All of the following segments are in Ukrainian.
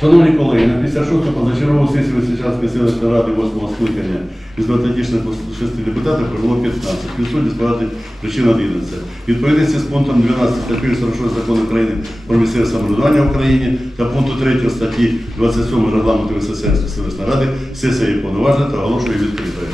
Шановні колеги, на 56-ту позачергову сесію Височанської селищної ради 8 скликання із 26 депутатів прибуло 15. Відсутні багато причин 11. Відповідності з пунктом 12 статті 46 закону України про місцеве самоврядування в Україні та пункту 3 статті 27 регламенту Височанської селищної ради сесія є повноважна та оголошує відкритою.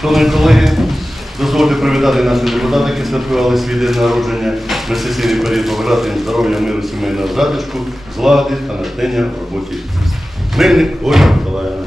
Шановні колеги, дозвольте привітати наших депутатів, які святкували свій день народження на сесійний період побажати їм здоров'я, миру, сімейного затишку, злагоди та натхнення в роботі. Мельник Ольга Миколаївна.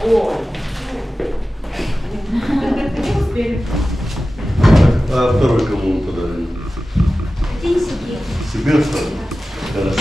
А Себе? Хорошо.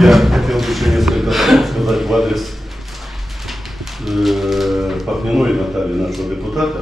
Я хотел бы еще несколько слов сказать в адрес е, Пахніної Наталі, нашого депутата,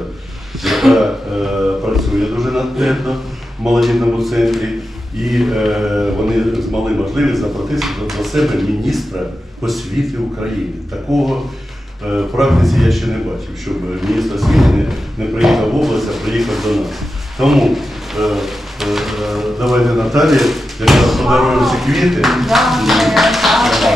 яка е, працює дуже натхненно в молодіжному центрі, і е, вони змогли можливість заплатити до себе міністра освіти України. Такого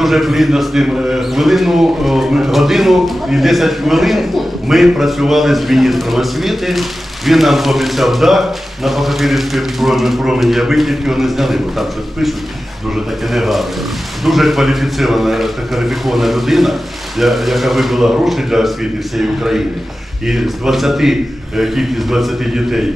дуже плідно з тим е, хвилину, е, годину і 10 хвилин ми працювали з міністром освіти. Він нам пообіцяв дах на Пахатирівській промені, аби тільки не зняли, бо там щось пишуть дуже таке негарне. Дуже кваліфіцирована та кваліфікована людина, яка вибила гроші для освіти всієї України. І з 20, е, кількість 20 дітей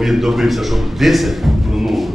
він добився, щоб 10, ну,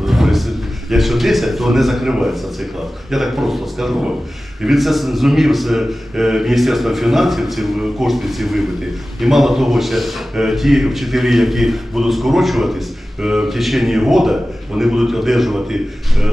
Якщо 10, то не закривається цей клас. Я так просто скажу вам. І він це зумів з е, Міністерства фінансів ці кошти ці вибити. І мало того, ще е, ті вчителі, які будуть скорочуватись е, в течение года, вони будуть одержувати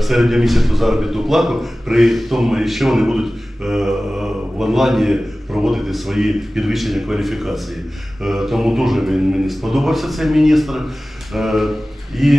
середньомісячну заробітну плату, при тому, що вони будуть в онлайні проводити свої підвищення кваліфікації. Тому дуже мені сподобався цей міністр. І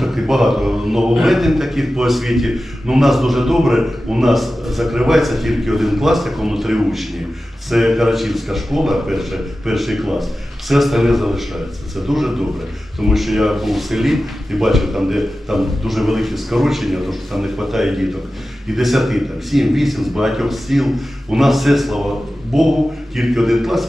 такий багато нововведень таких по освіті. Ну, у нас дуже добре. У нас закривається тільки один клас, якому три учні. Це Карачівська школа, перший, перший клас. все остальне залишається. Це дуже добре, тому що я був в селі і бачив там, де там дуже великі скорочення, тому що там не вистачає діток. І десяти, там, сім, вісім з багатьох сіл. У нас все, слава Богу, тільки один клас,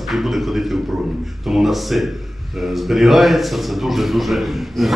який буде ходити в промі. Тому у нас все зберігається, це дуже-дуже е,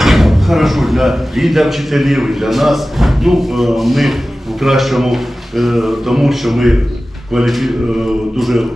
хорошо для, і для вчителів, і для нас. Ну, е, ми в кращому, е, тому що ми кваліфі... е, дуже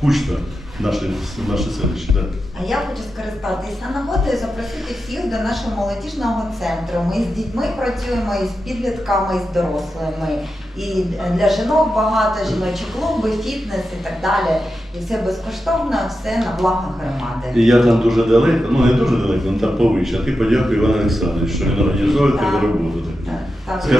кучно наше, наше селище. Да. А я хочу скористатися нагодою запросити всіх до нашого молодіжного центру. Ми з дітьми працюємо і з підлітками, і з дорослими. І для жінок багато жіночі клуби, фітнес і так далі. І все безкоштовно, все на благо громади. І я там дуже далеко, ну не дуже далеко, там повище. А ти подякуй Іван Олександрович, що він організує Так. тебе роботу. Так, так, Скажи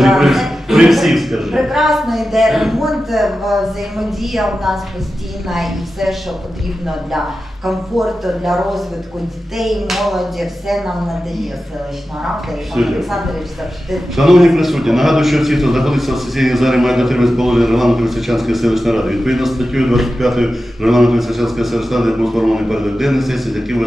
так. при, при всіх, скажи. Прекрасно йде ремонт, в- взаємодія у нас постійна і все, що потрібно для комфорту, для розвитку дітей, молоді, все нам надає селищна рада. І пан. Олександрович завжди Шановні присутні, нагадую, що всі, хто знаходиться в сесійній залі, мають дотримуватися положення регламенту Височанської селищної ради. Відповідно з статтею 25 регламенту Височанської селищної ради був сформований порядок денний сесії, з яким ви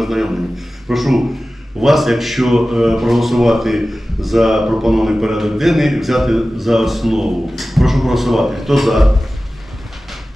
ознайомлені. Прошу вас, якщо е, проголосувати за пропонований порядок денний, взяти за основу. Прошу проголосувати. Хто за?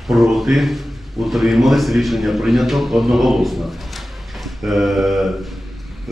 Проти? Утримались? Рішення прийнято одноголосно. Е,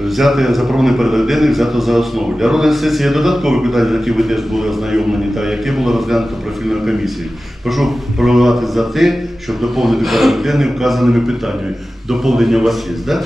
взяти запропонований порядок денний, взято за основу. Для розгляду сесії є додаткові питання, які ви теж були ознайомлені, та яке було розглянуто профільною комісією. Прошу проголосувати за те, щоб доповнити порядок денний вказаними питаннями. Доповнення у вас є, так?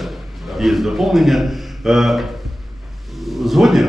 Да? Є доповнення. Е, Згодні?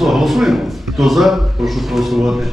Голосуємо? Хто за? Прошу проголосувати.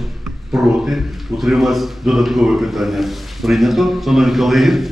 Проти? Утрималось додаткове питання. Прийнято. Шановні колеги.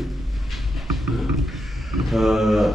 Е,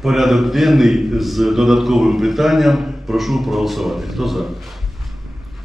Порядок денний з додатковим питанням. Прошу проголосувати. Хто за?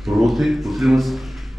Проти? Утрималось?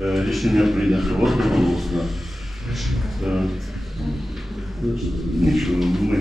Е, Рішення прийнято. Одноголосно. Е, Нічого, ми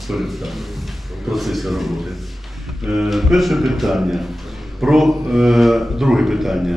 в процесі роботи. Перше питання. Про друге питання.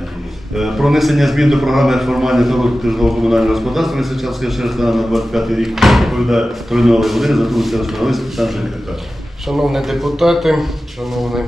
Е, Про внесення змін до програми реформування розвитку житлово-комунального господарства Лисичанської ШРСТ на 25 рік відповідає Олег Володимир, заступник селищного голови з ЖКХ. Шановні депутати, шановний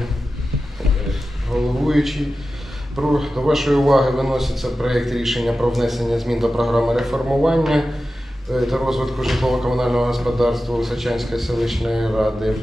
головуючий, до вашої уваги виноситься проєкт рішення про внесення змін до програми реформування е, та розвитку житлово-комунального господарства Височанської селищної ради.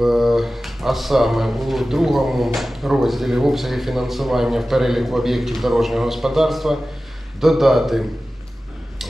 Е, А саме у другому розділі обсяги фінансування в переліку об'єктів дорожнього господарства додати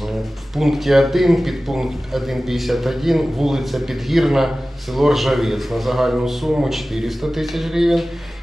Е, В пункті 1, підпункт 1.51, вулиця Підгірна, село Ржавець на загальну суму 400 тисяч гривень.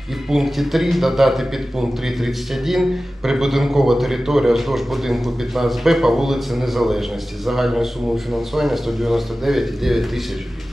І в пункті 3 додати підпункт 3.31 прибудинкова територія вздовж будинку 15Б по вулиці Незалежності загальною сумою фінансування 199,9 тисяч гривень.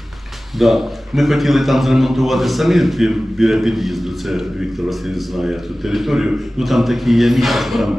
Да. Ми хотіли там зремонтувати самі біля під'їзду. Це Віктор Васильович знає цю територію. Ну там такі є місця, що там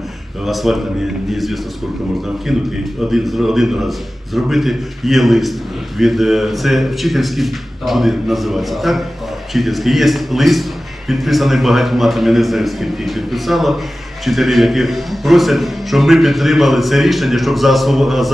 асфальт там є, неізвісно скільки можна вкинути. Один, один раз зробити. Є лист від е, це вчительський будинок називається, так? Вчительський. Є лист, підписаний багатьма, там я не знаю, скільки їх підписало. Вчителів, які просять, щоб ми підтримали це рішення, щоб заасфал-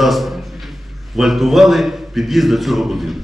заасфальтували під'їзд до цього будинку.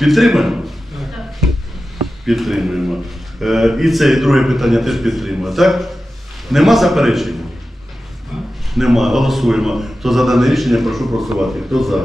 Підтримуємо? Підтримуємо. Е, І це і друге питання теж підтримуємо. Так? Нема заперечень? Нема. Голосуємо. Хто за дане рішення, прошу проголосувати. Хто за?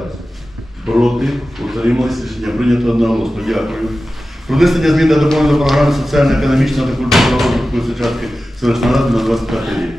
Проти? Утрималися. Рішення прийнято одноголосно. Дякую. Про внесення змін до доповнення програми соціально-економічного та культурного розвитку Височанської селищної ради на 25 рік.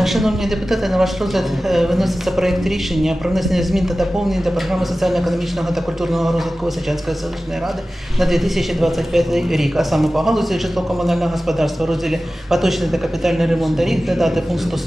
Е, Шановні депутати, на ваш розгляд е, виноситься проект рішення про внесення змін та доповнень до програми соціально-економічного та культурного розвитку Височанської селищної ради на 2025 рік, а саме по галузі житлово-комунального господарства розділі поточний та капітальний ремонт доріг додати пункт 100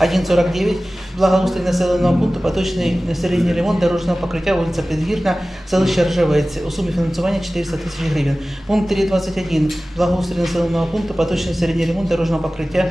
е, 1.49 благоустрій населеного пункту поточний середній ремонт дорожнього покриття вулиця Підгірна, селище Ржавець у сумі фінансування 400 тисяч гривень. Пункт 3.21 благоустрій населеного пункту поточний середній ремонт дорожнього покриття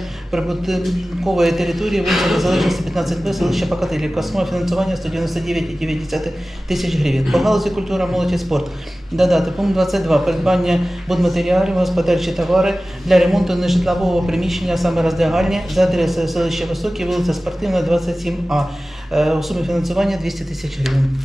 прибудинкової території вулиця Незалежності 15Б, селище Покатилівка. Сума фінансування 199,9 тисяч гривень. По галузі культура, молодь і спорт додати пункт 22 придбання будматеріалів, господарчі товари для ремонту нежитлового приміщення, саме роздягальні за адресою селища Високі, вулиця Спортивна, 27А. Е, У сумі фінансування 200 тисяч гривень.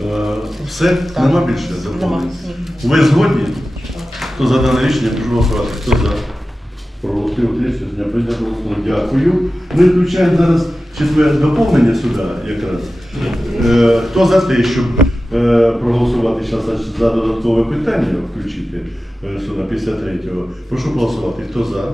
Е, Все, нема більше Нема. Ви згодні? Хто за дане рішення, прошу голосувати. Хто за? Утримався, рішення прийнято. Дякую. Ми включаємо зараз четверте доповнення сюди якраз. Е, Хто за те, щоб е, проголосувати зараз за додаткове питання, включити е, сюди 53-го? Прошу голосувати. Хто за?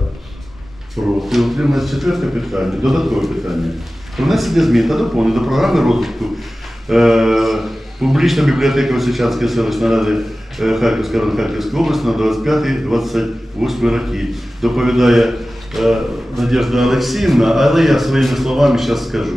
Проти. Утрималось четверте питання, додаткове питання. Про внесення змін та доповнення до програми розвитку е, публічної бібліотеки Височанської селищної ради е, Харківської ради Харківської області на 25-28 роки. Доповідає е, Надежда Олексіївна, але я своїми словами зараз скажу.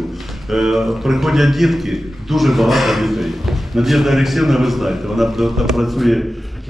Е, приходять дітки, дуже багато дітей. Надежда Олексіївна, ви знаєте, вона працює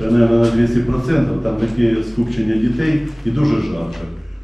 е, наверно, на 200%, там таке скупчення дітей і дуже жарко.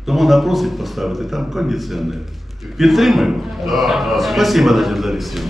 Тому вона просить поставити там кондиціонер. Підтримуємо? Спасибо, Надежда Олексіївна.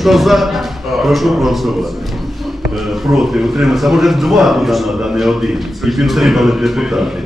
Що за? Прошу проголосувати. Е, Проти, утриматися. Може два туди треба, а не один. І підтримали депутати.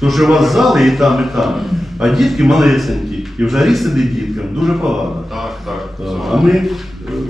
Тому що у вас зали і там, і там. А дітки малесенькі. І вже рік сидить діткам дуже погано. Так, так. Так, А ми. е,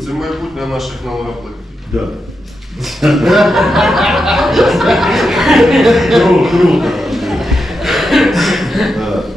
Це майбутнє наших налогоплатників. Да. Кру- Круто.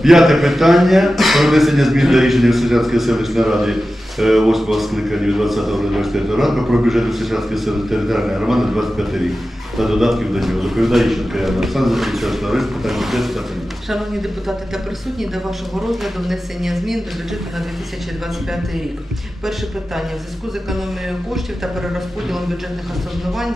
П'яте питання. Про внесення змін до рішення Височанської селищної ради е, восьмого скликання від 20-24 року про бюджет селищної територіальної громади 25 рік та додатків до нього. Доповідає Іщенко Яна Олександр, Міністерство Рис, питання та. Шановні депутати та присутні, до вашого розгляду внесення змін до бюджету на 2025 рік. Перше питання. В зв'язку з економією коштів та перерозподілом бюджетних асигнувань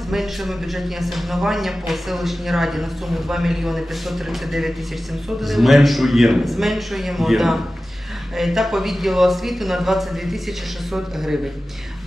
зменшуємо бюджетні асигнування по селищній раді на суму 2 мільйони 539 тисяч 700 гривень. Зменшуємо. Зменшуємо, Є. да. Е, Та по відділу освіти на 22 тисячі 600 гривень.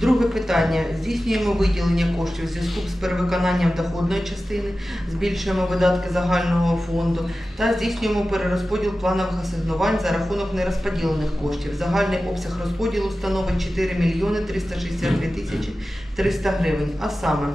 Друге питання. Здійснюємо виділення коштів у зв'язку з перевиконанням доходної частини, збільшуємо видатки загального фонду та здійснюємо перерозподіл планових асигнувань за рахунок нерозподілених коштів. Загальний обсяг розподілу становить 4 мільйони 362 тисячі 300 гривень. А саме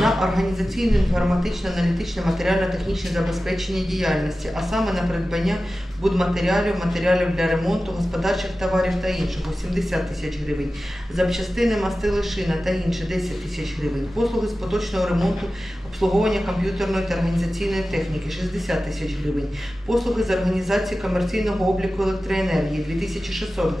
на організаційне, інформатичне, аналітичне, матеріально-технічне забезпечення діяльності, а саме на придбання будматеріалів, матеріалів для ремонту, господарчих товарів та іншого 70 тисяч гривень, запчастини, мастили, шина та інше 10 тисяч гривень, послуги з поточного ремонту, обслуговування комп'ютерної та організаційної техніки 60 тисяч гривень, послуги з організації комерційного обліку електроенергії 2600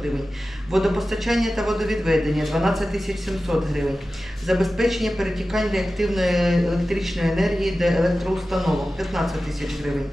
гривень, водопостачання та водовідведення 12 тисяч 700 гривень, забезпечення перетікань реактивної електричної енергії для електроустановок 15 тисяч гривень,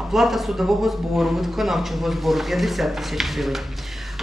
оплата судового збору, виконавчого збору 50 тисяч гривень.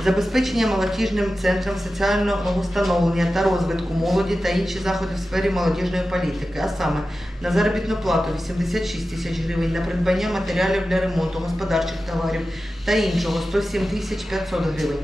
Забезпечення молодіжним центром соціального встановлення та розвитку молоді та інші заходи в сфері молодіжної політики, а саме на заробітну плату 86 тисяч гривень, на придбання матеріалів для ремонту господарчих товарів та іншого 107 тисяч 500 гривень,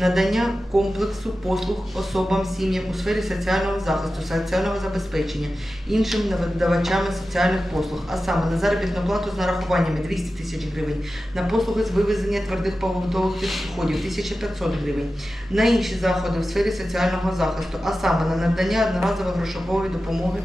надання комплексу послуг особам, сім'ям у сфері соціального захисту, соціального забезпечення, іншим надавачами соціальних послуг, а саме на заробітну плату з нарахуваннями 200 тисяч гривень, на послуги з вивезення твердих побутових відходів 1500 гривень, на інші заходи в сфері соціального захисту, а саме на надання одноразової грошової допомоги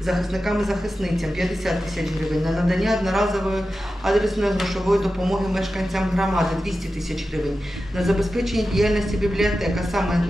захисникам і захисницям 50 тисяч гривень, на надання одноразової адресної грошової допомоги мешканцям громади 200 тисяч гривень, на забезпечення діяльності бібліотека, саме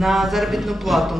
на заробітну плату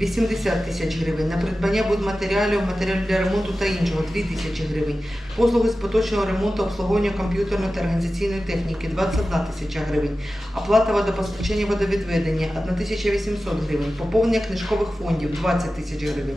80 тисяч гривень, на придбання будматеріалів, матеріалів для ремонту та іншого 2 тисячі гривень, послуги з поточного ремонту, обслуговування комп'ютерної та організаційної техніки 21 тисяча гривень, оплата водопостачання водовідведення 1800 гривень, поповнення книжкових фондів 20 тисяч гривень,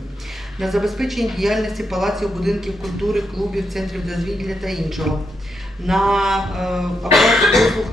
на забезпечення діяльності палаців, будинків культури, клубів, центрів дозвілля та іншого. На е, оплату послуг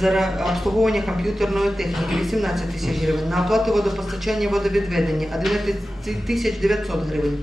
за обслуговування комп'ютерної техніки 18 тисяч гривень, на оплату водопостачання водовідведення 11 тисяч 900 гривень,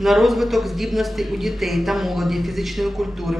на розвиток здібностей у дітей та молоді фізичної культури.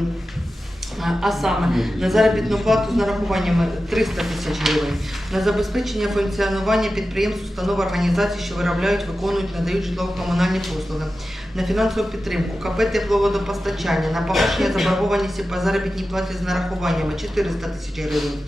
А- А саме на заробітну плату з нарахуваннями 300 тисяч гривень, на забезпечення функціонування підприємств, установ, організацій, що виробляють, виконують, надають житлово-комунальні послуги, на фінансову підтримку, КП тепловодопостачання, на погашення заборгованості по заробітній платі з нарахуваннями 400 тисяч гривень,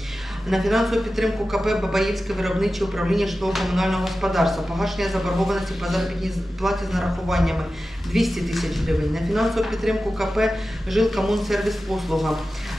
на фінансову підтримку КП Бабаївське виробниче управління житлово-комунального господарства, погашення заборгованості по заробітній платі з нарахуваннями 200 тисяч гривень, на фінансову підтримку КП Жилкомунсервіс послуга,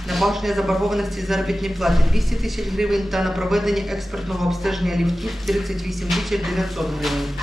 на погашення заборгованості заробітній платі 200 тисяч гривень та на проведення експертного обстеження ліфтів 38 тисяч 900 гривень.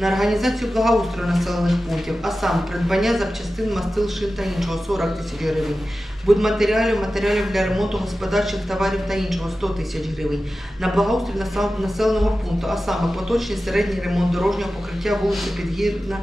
На організацію благоустрою населених пунктів, а саме придбання запчастин, мастил, шин та іншого 40 тисяч гривень, будматеріалів, матеріалів для ремонту господарчих товарів та іншого 100 тисяч гривень, на благоустрій населеного пункту, а саме поточний середній ремонт дорожнього покриття вулиці Підгірна,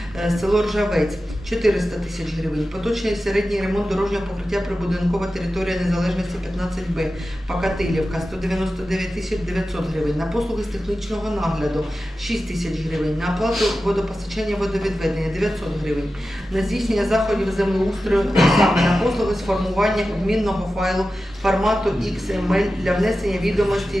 е, село Ржавець 400 тисяч гривень, поточний середній ремонт дорожнього покриття прибудинкова територія незалежності 15Б, Покатилівка 199 тисяч 900 гривень, на послуги з технічного нагляду 6 тисяч гривень, на оплату водопостачання водовідведення 900 гривень, на здійснення заходів землеустрою саме на послуги з формування обмінного файлу формату XML для внесення відомостей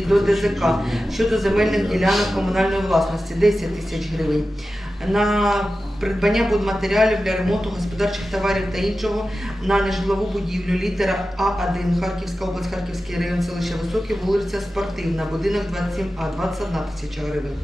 до ДЗК щодо земельних ділянок комунальної власності 10 тисяч гривень. На придбання будматеріалів для ремонту господарчих товарів та іншого на нежитлову будівлю літера А1 Харківська область, Харківський район, селище Високе, вулиця Спортивна, будинок 27А, 21 тисяча гривень.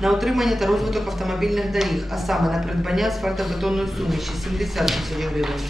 На отримання та розвиток автомобільних доріг, а саме на придбання асфальтобетонної суміші 70 тисяч гривень.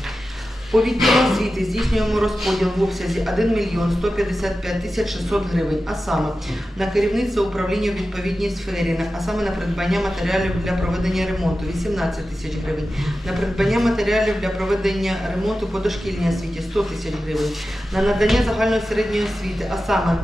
По відділу освіти здійснюємо розподіл в обсязі 1 мільйон 155 тисяч 600 гривень, а саме на керівництво управління у відповідній сфері, а саме на придбання матеріалів для проведення ремонту 18 тисяч гривень, на придбання матеріалів для проведення ремонту по дошкільній освіті 100 тисяч гривень, на надання загальної середньої освіти, а саме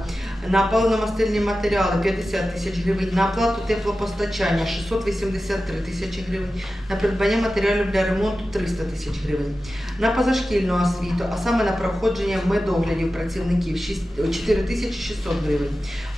на паливно-мастильні матеріали 50 тисяч гривень, на оплату теплопостачання 683 тисячі гривень, на придбання матеріалів для ремонту 300 тисяч гривень, на позашкільну освіту, а саме на проходження медоглядів працівників 4 тисячі 600 гривень.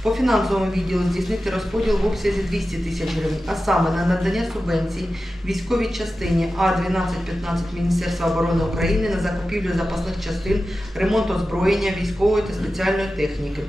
По фінансовому відділу здійснити розподіл в обсязі 200 тисяч гривень, а саме на надання субвенцій військовій частині А1215 Міністерства оборони України на закупівлю запасних частин, ремонт озброєння, військової та спеціальної техніки,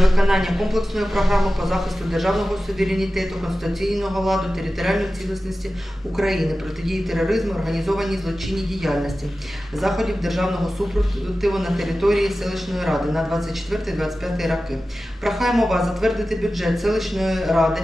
на виконання комплексної програми по захисту державного суверенітету, конституційного ладу, територіальної цілісності України, протидії тероризму, організованій злочинній діяльності, заходів державного супротиву на території селищної ради на 24-25 роки. Прохаємо вас затвердити бюджет селищної ради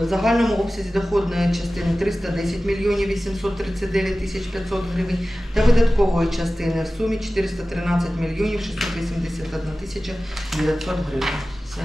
в загальному обсязі доходної частини 310 мільйонів 839 тисяч 500 гривень та видаткової частини в сумі 413 мільйонів 681 тисяча 900 гривень. Все.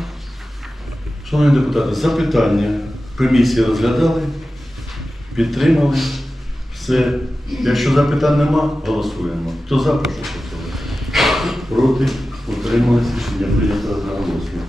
Шановні депутати, запитання комісії розглядали, підтримали. Все. Якщо запитань нема, голосуємо. Хто за, прошу голосувати. Проти, утрималися, рішення прийнято одноголосно.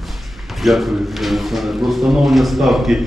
Дякую, Ірина Олександровна. Про встановлення ставки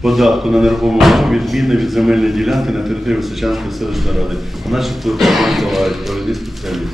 податку на нерухому майно відміни від земельної ділянки на території Височанської селищної ради. Начебто Миколаїв, провідний спеціаліст.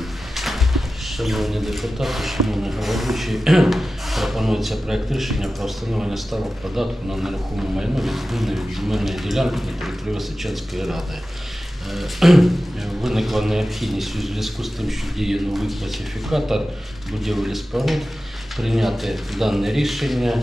Шановні депутати, шановні головуючі, пропонується проект рішення про встановлення ставок податку на нерухоме майно відміни від земельної ділянки на території Височанської ради. Е, Виникла необхідність у зв'язку з тим, що діє новий класифікатор будівель і споруд, прийняти дане рішення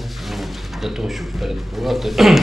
для того, щоб впорядкувати е,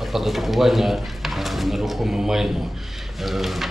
оподаткування е, нерухоме майно. Е,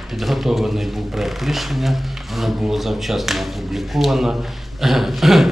Підготовлений був проект рішення, воно було завчасно опубліковано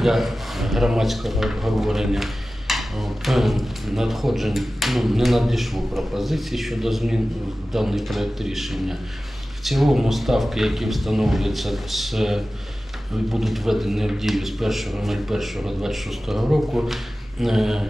для громадського обговорення. Надходжень ну, не надійшло пропозицій щодо змін в даний проект рішення. В цілому ставки, які встановлюються з будуть введені в дію з 1.01.26 року, е,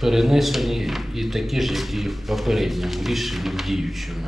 перенесені і такі ж, як і в попередньому рішенні в діючому.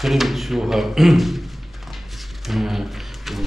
Крім цього, е,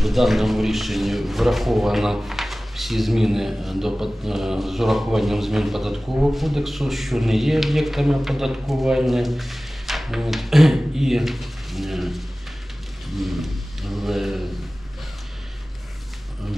в даному рішенні враховано всі зміни до е, з урахуванням змін податкового кодексу, що не є об'єктами оподаткування. От, І в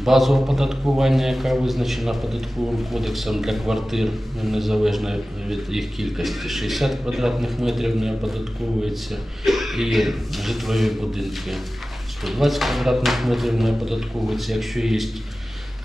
базу оподаткування, яка визначена податковим кодексом для квартир, незалежно від їх кількості, 60 квадратних метрів не оподатковується, і житлові будинки. 120 квадратних метрів не оподатковується, якщо є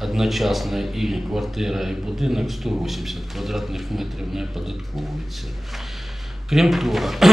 одночасно і квартира, і будинок 180 квадратних метрів не оподатковується. Крім того,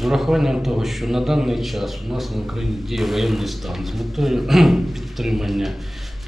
З урахуванням того, що на даний час у нас на Україні діє воєнний стан з метою підтримання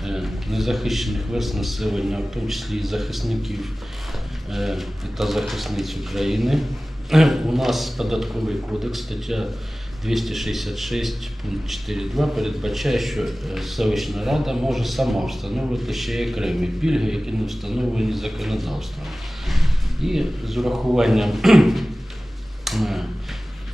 е, незахищених верст населення, в тому числі і захисників е, та захисниць України, у нас податковий кодекс, стаття 266 пункт 4.2 передбачає, що е, селищна рада може сама встановити ще й окремі пільги, які не встановлені законодавством. І з урахуванням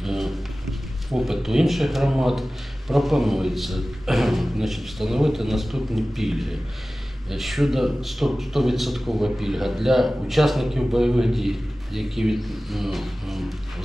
е, е, опиту інших громад пропонується значить, встановити наступні пільги. Е, Щодо 100%, 100% пільга для учасників бойових дій, які від, ну,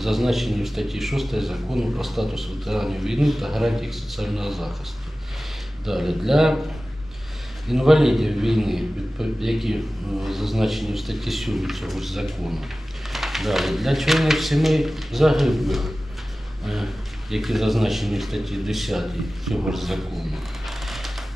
зазначені в статті 6 закону про статус ветеранів війни та гарантії їх соціального захисту. Далі для інвалідів війни, які е, зазначені в статті 7 цього ж закону. Далі для членів сімей загиблих, які зазначені в статті 10 цього ж закону.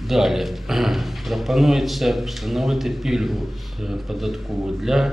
Далі пропонується встановити пільгу е, податкову для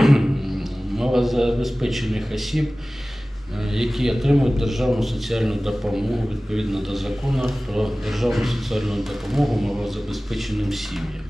малозабезпечених осіб, е, які отримують державну соціальну допомогу відповідно до закону про державну соціальну допомогу малозабезпеченим сім'ям.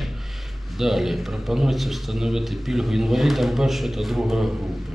Далі пропонується встановити пільгу інвалідам першої та другої групи.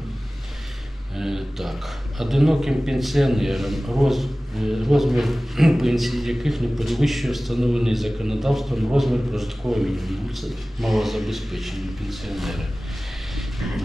Е, Так, одиноким пенсіонерам, роз, е, розмір пенсії яких не перевищує встановлений законодавством розмір прожиткового мінімуму. Це малозабезпечені пенсіонери.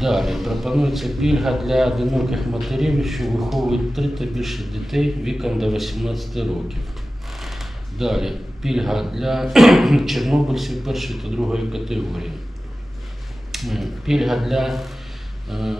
Далі пропонується пільга для одиноких матерів, що виховують три та більше дітей віком до 18 років. Далі пільга для чорнобильців першої та другої категорії. Пільга для е,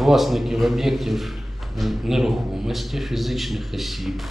власників об'єктів нерухомості, фізичних осіб,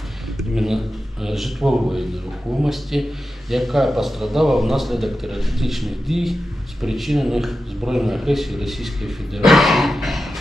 іменно е, житлової нерухомості, яка пострадала внаслідок терористичних дій, спричинених збройною агресією Російської Федерації.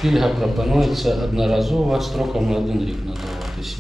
Пільга пропонується одноразово строком на один рік надаватися.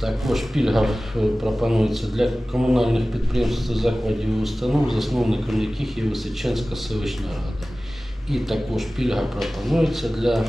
Також пільга е, пропонується для комунальних підприємств, закладів і установ, засновником яких є Височанська селищна рада. І також пільга пропонується для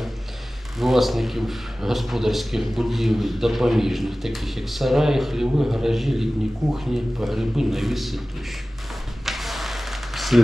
власників господарських будівель допоміжних, таких як сараї, хліви, гаражі, літні кухні, погреби, навіси тощо. Все.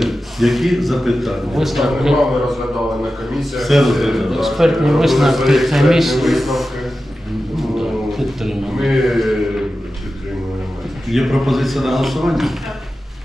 Які запитання? Висновки. Ми розглядали на комісіях. Все розглядали. Експертні висновки комісії. висновки. Ну, Ну. Ми підтримуємо. Є пропозиція на голосування?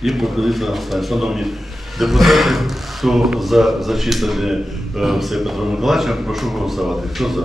Є пропозиція на голосування. Шановні депутати, хто за зачитане е, все Петро Миколаївича, прошу голосувати. Хто за?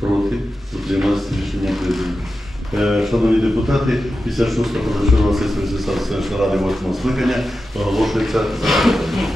Проти? Утрималися рішення прийнято. Е, Шановні депутати, 56 позачергова сесія Російської селищної ради 8 скликання оголошується закритою.